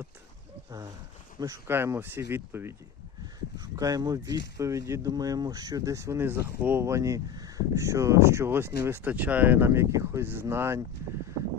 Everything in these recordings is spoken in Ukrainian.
От ми шукаємо всі відповіді. Шукаємо відповіді, думаємо, що десь вони заховані, що чогось не вистачає нам якихось знань,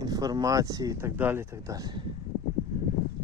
інформації і так далі. Так далі.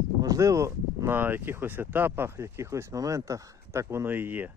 Можливо, на якихось етапах, якихось моментах так воно і є.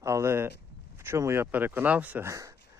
Але в чому я переконався,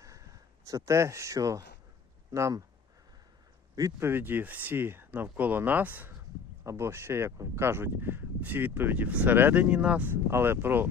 це те, що нам відповіді всі навколо нас, або ще як кажуть, всі відповіді всередині нас, але про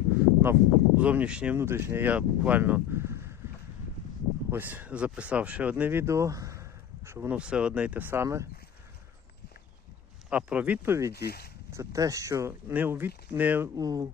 зовнішнє і внутрішнє я буквально ось записав ще одне відео, що воно все одне й те саме. А про відповіді це те, що не у, від... не у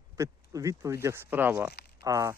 відповідях справа, а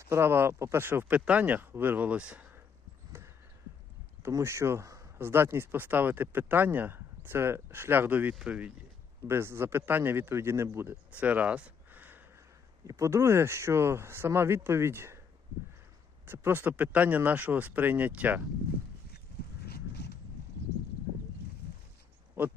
справа, по-перше, в питаннях вирвалось, тому що здатність поставити питання це шлях до відповіді. Без запитання відповіді не буде. Це раз. І по-друге, що сама відповідь це просто питання нашого сприйняття. От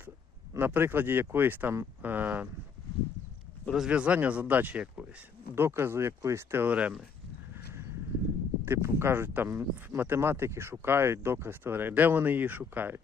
на прикладі якоїсь там е, розв'язання задачі якоїсь, доказу якоїсь теореми. Типу кажуть, там математики шукають доказ теореми. Де вони її шукають?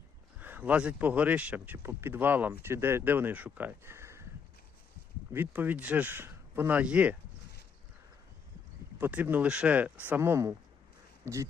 Лазять по горищам чи по підвалам, чи де, де вони шукають? Відповідь же ж вона є. Потрібно лише самому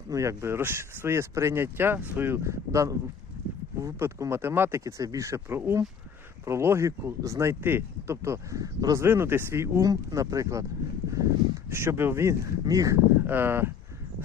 ну, якби, своє сприйняття, свою у випадку математики це більше про ум, про логіку знайти. Тобто розвинути свій ум, наприклад, щоб він міг е,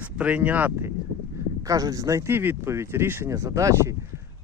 сприйняти. Кажуть, знайти відповідь, рішення, задачі,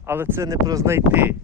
але це не про знайти.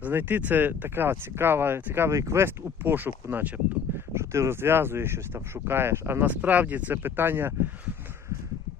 Знайти це така цікава, цікавий квест у пошуку, начебто, що ти розв'язуєш щось там, шукаєш. А насправді це питання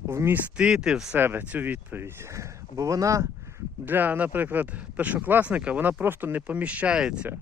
вмістити в себе цю відповідь. Бо вона для, наприклад, першокласника вона просто не поміщається.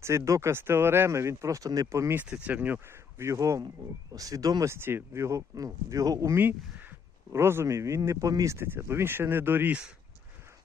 Цей доказ теореми він просто не поміститься в нього в його свідомості, в його, ну, в його умі, розумі, він не поміститься, бо він ще не доріс.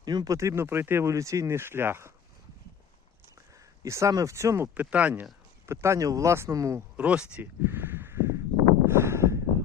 Йому потрібно пройти еволюційний шлях. І саме в цьому питання, питання у власному рості.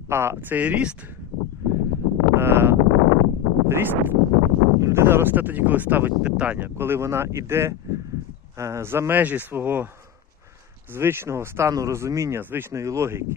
А цей ріст, е, ріст людина росте тоді, коли ставить питання, коли вона йде е, за межі свого звичного стану розуміння, звичної логіки.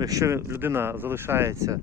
Якщо людина залишається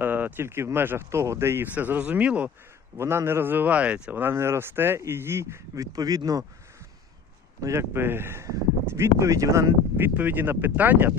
е, тільки в межах того, де їй все зрозуміло, вона не розвивається, вона не росте і їй відповідно, ну якби відповіді, вона відповіді на питання,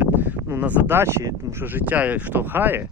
ну, на задачі, тому що життя штовхає,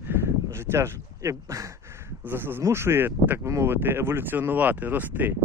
життя ж як, змушує, так би мовити, еволюціонувати, рости.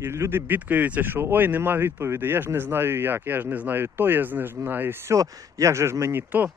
І люди бідкаються, що ой, нема відповіді, я ж не знаю як, я ж не знаю то, я ж не знаю все, як же ж мені то.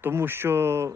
Тому що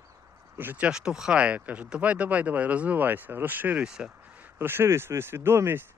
життя штовхає, каже, давай, давай, давай, розвивайся, розширюйся, розширюй свою свідомість,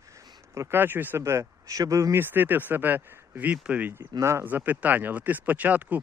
прокачуй себе, щоб вмістити в себе відповіді на запитання. Але ти спочатку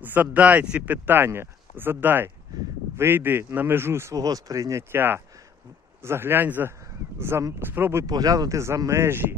задай ці питання, задай, вийди на межу свого сприйняття, заглянь за, за спробуй поглянути за межі.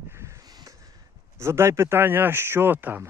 Задай питання, а що там?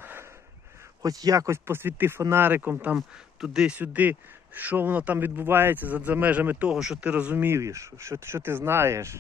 Хоч якось посвіти фонариком там туди-сюди, що воно там відбувається за, за межами того, що ти розумієш, що, що ти знаєш.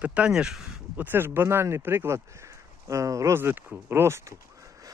Питання ж, оце ж банальний приклад е, розвитку, росту.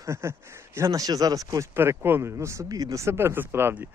Я наче зараз когось переконую, ну собі, ну себе насправді.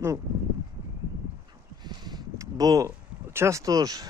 Ну, бо часто ж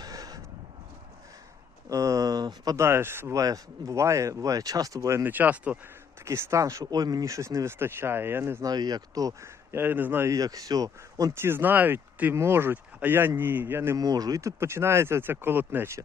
е, впадаєш, буває, буває, буває часто, буває не часто, такий стан, що ой, мені щось не вистачає, я не знаю, як то, я не знаю, як все. Он ті знають, ті можуть, а я ні, я не можу. І тут починається ця колотнеча.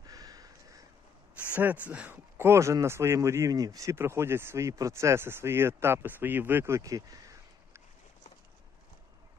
Все це, кожен на своєму рівні, всі проходять свої процеси, свої етапи, свої виклики.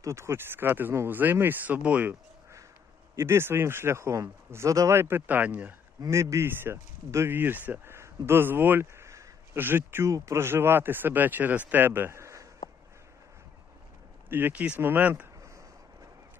Тут хочу сказати знову, займись собою, іди своїм шляхом, задавай питання, не бійся, довірся, дозволь життю проживати себе через тебе. В якийсь момент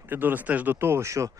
ти доростеш до того, що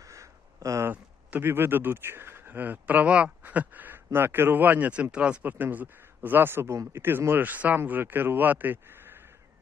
е, тобі видадуть е, права на керування цим транспортним засобом, і ти зможеш сам вже керувати,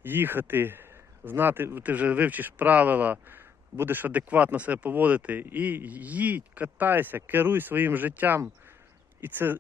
їхати, знати, ти вже вивчиш правила, будеш адекватно себе поводити. І їдь, катайся, керуй своїм життям. І це,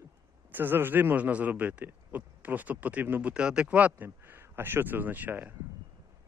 це завжди можна зробити. От просто потрібно бути адекватним. А що це означає?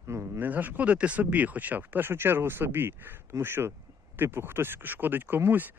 Ну, не нашкодити собі, хоча в першу чергу собі. Тому що, типу, хтось шкодить комусь,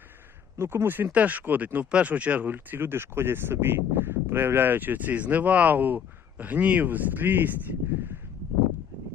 ну комусь він теж шкодить. Ну в першу чергу ці люди шкодять собі, проявляючи цю зневагу, гнів, злість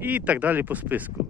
і так далі по списку.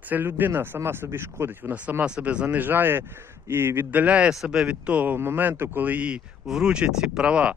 Це людина сама собі шкодить, вона сама себе занижає і віддаляє себе від того моменту, коли їй вручать ці права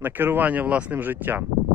на керування власним життям.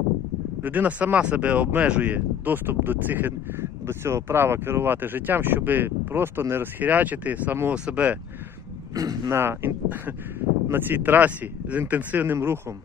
Людина сама себе обмежує доступ до, цих, до цього права керувати життям, щоб просто не розхірячити самого себе на, на цій трасі з інтенсивним рухом,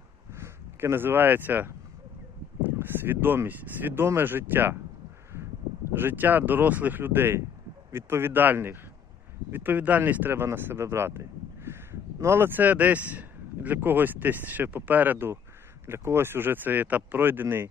яке називається свідомість, свідоме життя, життя дорослих людей, відповідальних. Відповідальність треба на себе брати. Ну, але це десь для когось десь ще попереду, для когось вже цей етап пройдений.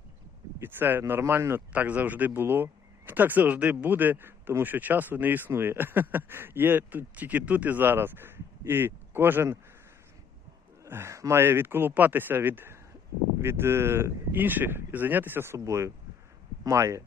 І це нормально, так завжди було, так завжди буде, тому що часу не існує. Є тут, тільки тут і зараз. І кожен має відколупатися від, від е, інших і зайнятися собою. Має.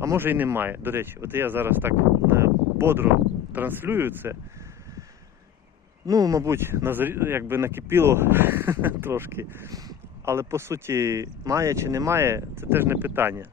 А може і не має. До речі, от я зараз так е, бодро транслюю це. Ну, мабуть, якби накипіло трошки. Але по суті, має чи не має, це теж не питання.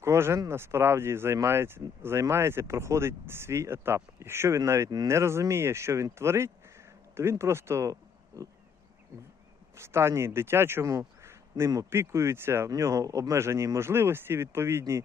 Кожен насправді займається, займається, проходить свій етап. Якщо він навіть не розуміє, що він творить, то він просто в стані дитячому, ним опікуються, в нього обмежені можливості відповідні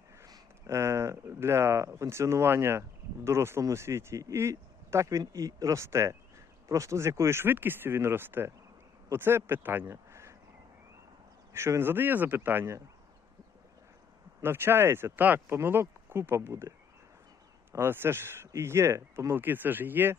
е, для функціонування в дорослому світі. І так він і росте. Просто з якою швидкістю він росте, оце питання. Якщо він задає запитання, навчається, так, помилок купа буде. Але це ж і є, помилки це ж і є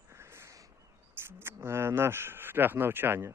е, наш шлях навчання.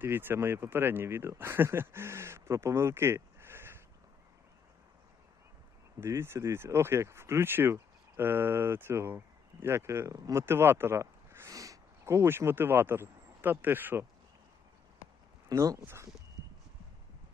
Дивіться моє попереднє відео про помилки. Дивіться, дивіться. Ох, як включив е, цього, як е, мотиватора. Коуч-мотиватор. Та ти що? Ну,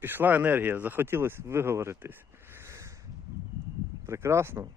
пішла енергія, захотілося виговоритись. Прекрасно.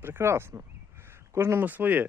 Прекрасно. Кожному своє.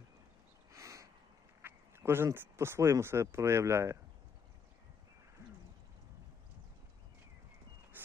Кожен по-своєму себе проявляє.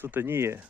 Сутаніє.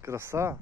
Краса.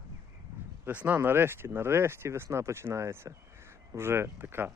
Весна нарешті, нарешті весна починається. Вже така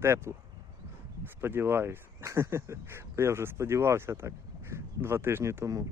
тепла. Сподіваюсь. Бо я вже сподівався так два тижні тому.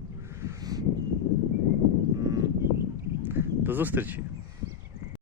До зустрічі!